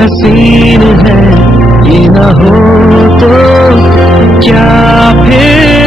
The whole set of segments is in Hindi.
हसीन है। ये न हो तो क्या फिर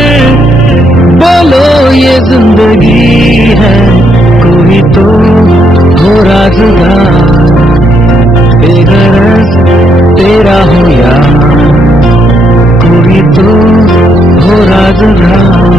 बोलो, ये ज़िंदगी है। कोई तो हो राजदार बेगरज तेरा हो यार कोई तो हो राजदार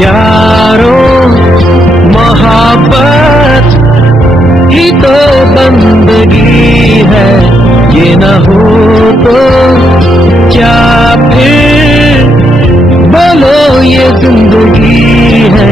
यारो बंदगी है, ये न हो तो क्या फिर? बोलो ये ज़िंदगी है,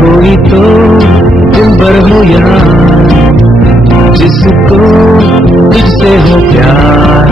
कोई तो दिल भर हो यार जिसको तुझसे हो प्यार,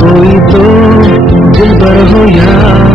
कोई तो दिल भर हो यार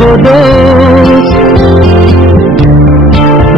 वो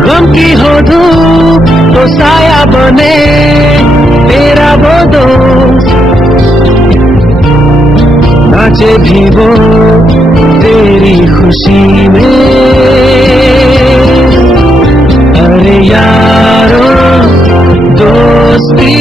गम की हो धूप तो साया बने तेरा वो दोस्त। नाचे भी वो तेरी खुशी में। अरे यारो, दोस्ती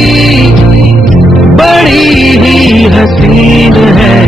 बड़ी ही हसीन है,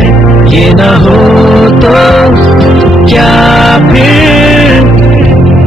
ये ना हो तो क्या फिर?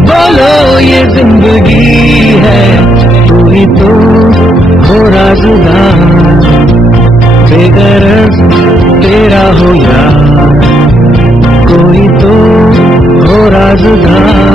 बोलो, ये ज़िंदगी है। तू ही तो हो राजदार बेगरज तेरा हो या कोई तो हो राजदार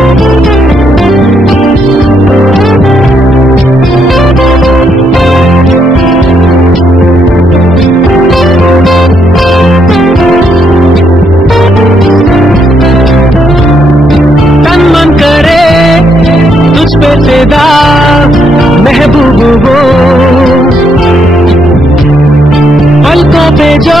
जो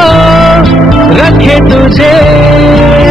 रखे तुझे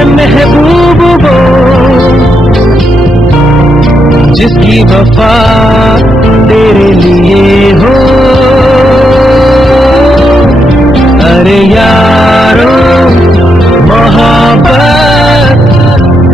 महबूब वो। जिसकी वफा तेरे लिए हो। अरे यारो, मोहब्बत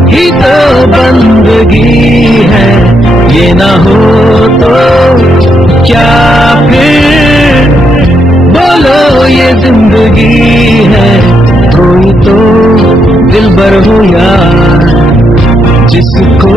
ही तो बंदगी है। ये ना हो तो क्या फिर? ज़िंदगी है, कोई तो दिल भर हो यार, जिसको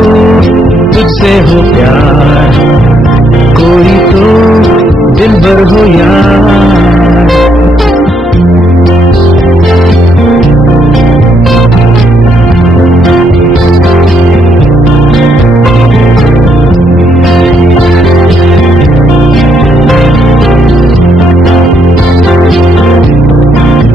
तुझसे हो प्यार, कोई तो दिल भर हो यार।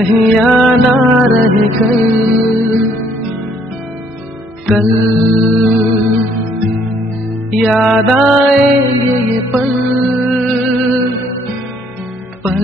रहे या ना रहे कल कल याद आएँगे ये पल। पल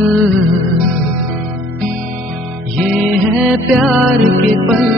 ये है प्यार के पल।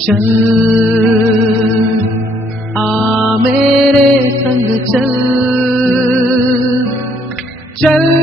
चल आ मेरे संग चल। चल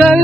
कल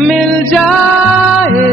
मिल जाए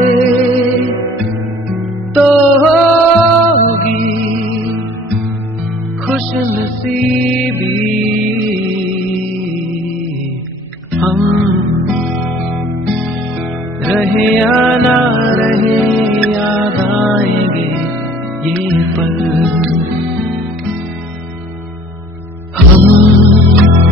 तो होगी खुश नसीबी। हम रहे आना रहे, याद आएँगे ये पल।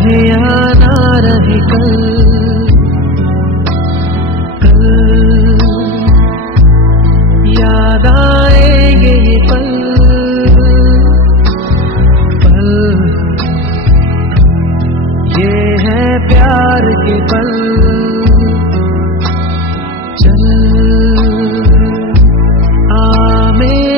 रहे या ना रहे कल।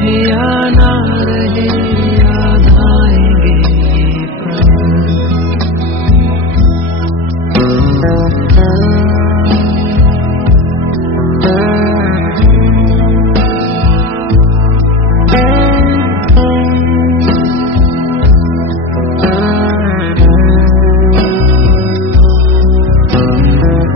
रहे या रहे।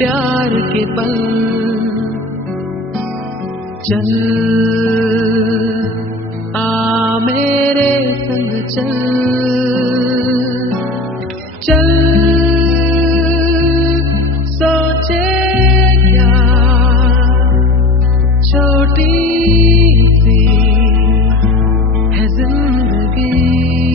प्यार के पल। चल आ मेरे संग चल।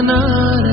बना रहे